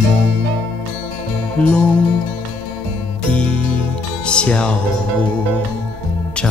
朦胧的小屋，照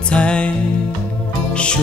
在树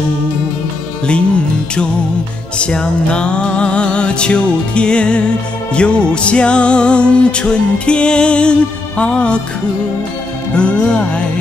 林中，像那秋天，又像春天，啊，可爱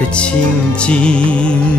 的情景。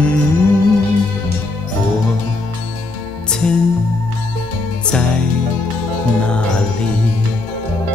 那里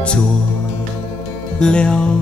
做了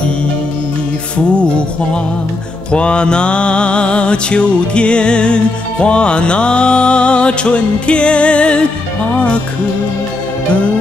一幅画，画那秋天，画那春天，啊，可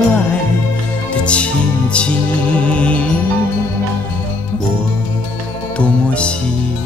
爱的情景。我多么喜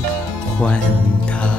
欢它。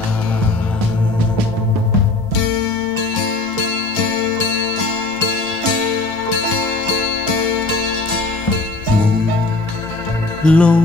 朦胧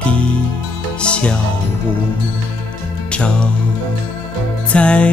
的小屋，照在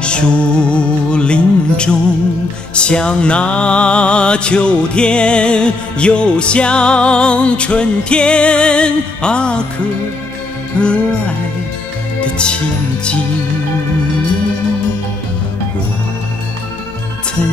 树林中，像那秋天，又像春天，啊，可爱的情景。我曾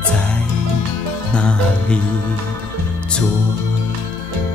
在那里。做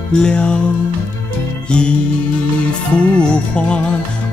了一幅画，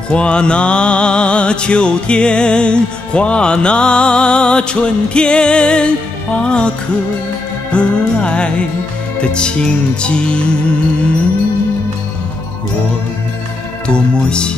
画那秋天，画那春天，画，可爱的情景，我多么喜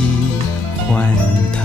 欢它。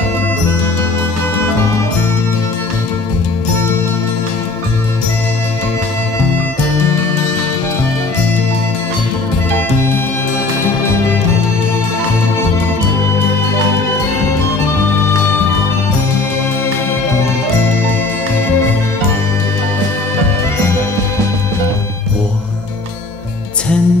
曾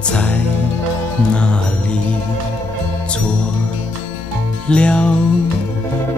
在那里做了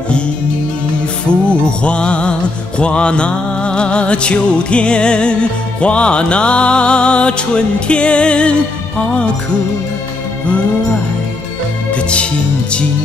一幅画，画那秋天，画那春天，啊，可爱的情景，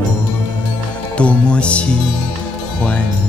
我多么喜欢。